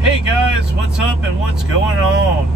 Hey guys, what's up and what's going on?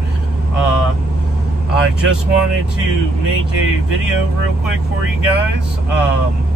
Uh, I just wanted to make a video real quick for you guys. Um,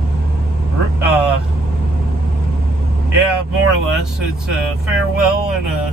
uh, yeah, more or less. It's a farewell and a,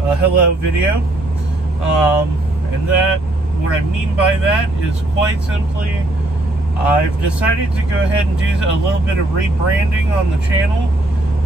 a hello video. Um, and that, what I mean by that is quite simply, I've decided to go ahead and do a little bit of rebranding on the channel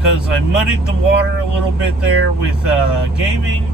because I muddied the water a little bit there with uh, gaming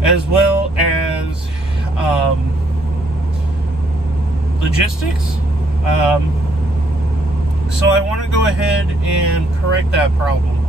as well as um, logistics. Um, so I want to go ahead and correct that problem.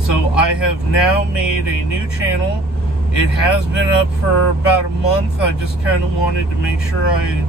So I have now made a new channel. It has been up for about a month. I just kind of wanted to make sure I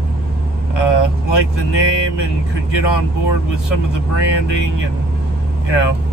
uh, liked the name and could get on board with some of the branding and, you know,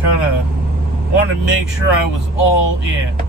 kind of wanted to make sure I was all in.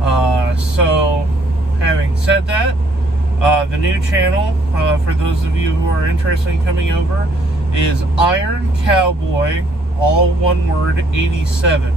Uh, so, having said that, uh, the new channel, uh, for those of you who are interested in coming over, is Iron Cowboy, all one word, 87.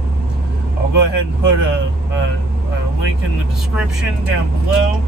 I'll go ahead and put a, a, a link in the description down below.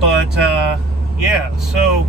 But, uh, yeah, so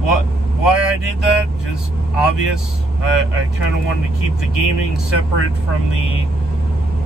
what, why I did that, just obvious. I, I kind of wanted to keep the gaming separate from the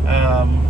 um,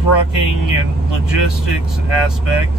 trucking and logistics aspect.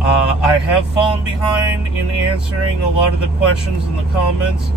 Uh, I have fallen behind in answering a lot of the questions in the comments,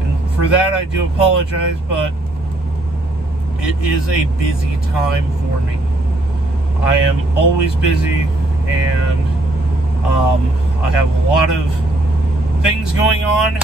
and for that I do apologize, but it is a busy time for me. I am always busy, and um, I have a lot of things going on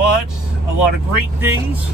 but a lot of great things.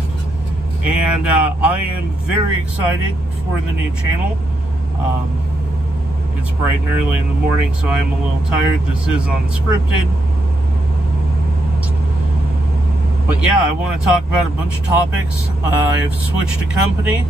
And uh, I am very excited for the new channel. Um, it's bright and early in the morning, so I'm a little tired. This is unscripted. But yeah, I want to talk about a bunch of topics. Uh, I've switched a company,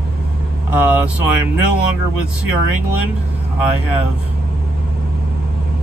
uh, so I am no longer with CR England. I have.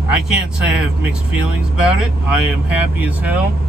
I can't say I have mixed feelings about it. I am happy as hell.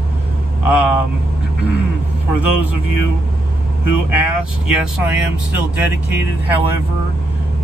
Um, for those of you who asked, yes, I am still dedicated. However,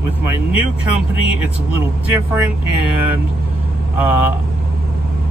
with my new company, it's a little different, and uh,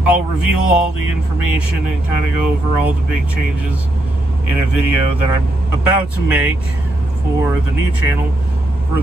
I'll reveal all the information and kind of go over all the big changes in a video that I'm about to make for the new channel for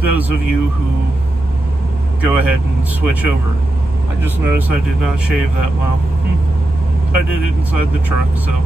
those of you who go ahead and switch over. I just noticed I did not shave that well. Hmm. I did it inside the truck, so.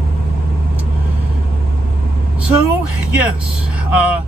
So, yes, uh,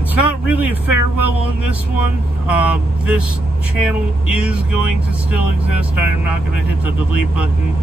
it's not really a farewell on this one. Uh, this channel is going to still exist. I am not going to hit the delete button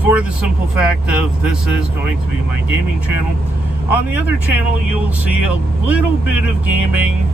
for the simple fact of this is going to be my gaming channel. On the other channel, you'll see a little bit of gaming,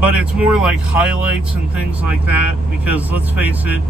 but it's more like highlights and things like that because let's face it,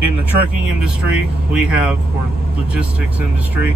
in the trucking industry, we have, or logistics industry,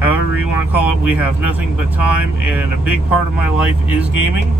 however you want to call it, we have nothing but time, and a big part of my life is gaming.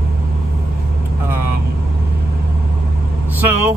Um, so,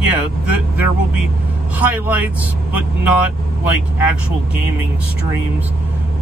yeah, th there will be highlights, but not like actual gaming streams.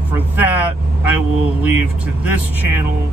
For that, I will leave to this channel,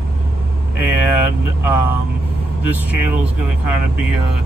and um, this channel is going to kind of be a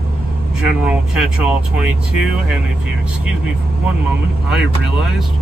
General Catch-All 22, and if you excuse me for one moment, I realized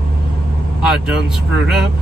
I done screwed up.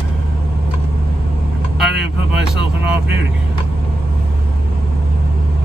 I didn't put myself in off-duty.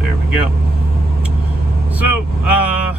There we go. So, uh,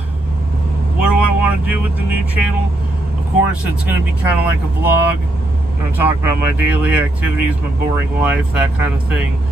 what do I want to do with the new channel? Of course, it's going to be kind of like a vlog. I'm going to talk about my daily activities, my boring life, that kind of thing.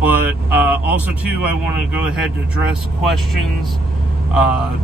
But uh, also, too, I want to go ahead and address questions uh,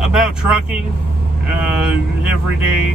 about trucking, uh, every day,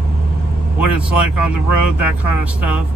what it's like on the road, that kind of stuff.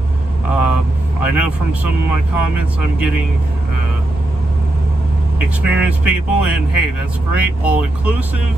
Um, I know from some of my comments I'm getting uh, experienced people, and hey, that's great, all inclusive.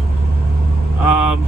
Um,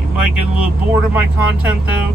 you might get a little bored of my content though.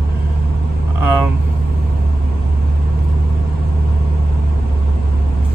Um,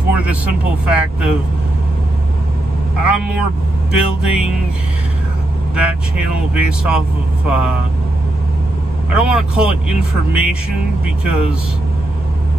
for the simple fact of I'm more building that channel based off of, uh, I don't want to call it information because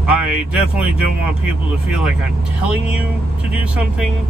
I definitely don't want people to feel like I'm telling you to do something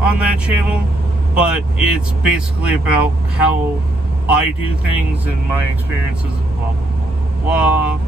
on that channel, but it's basically about how I do things and my experiences, blah, blah, blah, blah.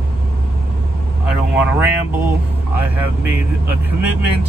I don't want to ramble. I have made a commitment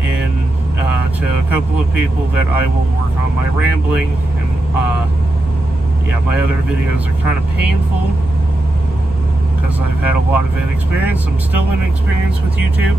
and uh, to a couple of people that I will work on my rambling and uh, yeah, my other videos are kind of painful because I've had a lot of inexperience. I'm still inexperienced with YouTube,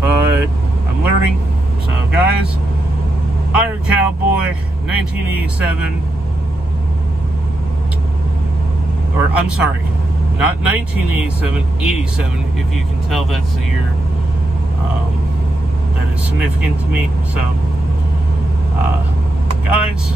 but I'm learning. So, guys, Iron Cowboy, 1987, or I'm sorry, not 1987, 87, if you can tell that's the year um, significant to me. So, uh, guys,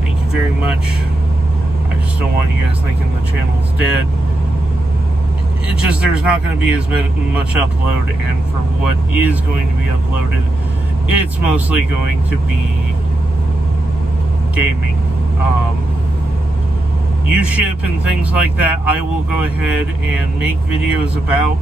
thank you very much. I just don't want you guys thinking the channel's dead it's just there's not going to be as much upload, and for what is going to be uploaded, it's mostly going to be gaming. Um, ship and things like that, I will go ahead and make videos about.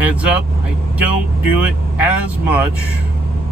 Heads up, I don't do it as much,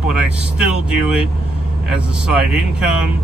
but I still do it as a side income.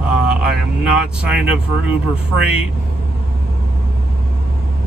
Uh, I am not signed up for Uber Freight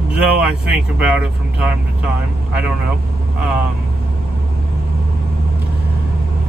though I think about it from time to time. I don't know. Um,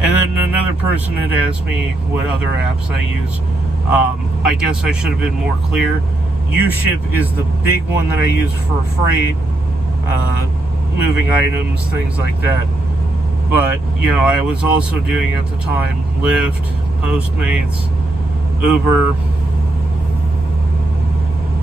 and then another person had asked me what other apps I use. Um, I guess I should have been more clear. UShip is the big one that I use for freight, uh, moving items, things like that. But, you know, I was also doing at the time Lyft, Postmates, Uber.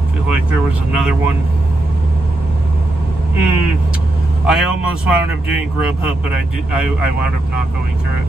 I feel like there was another one Mm, I almost wound up doing Grubhub, but I did. I, I wound up not going through it.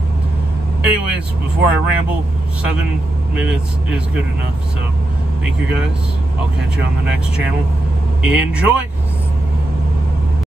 Anyways, before I ramble, seven minutes is good enough. So, thank you guys. I'll catch you on the next channel. Enjoy.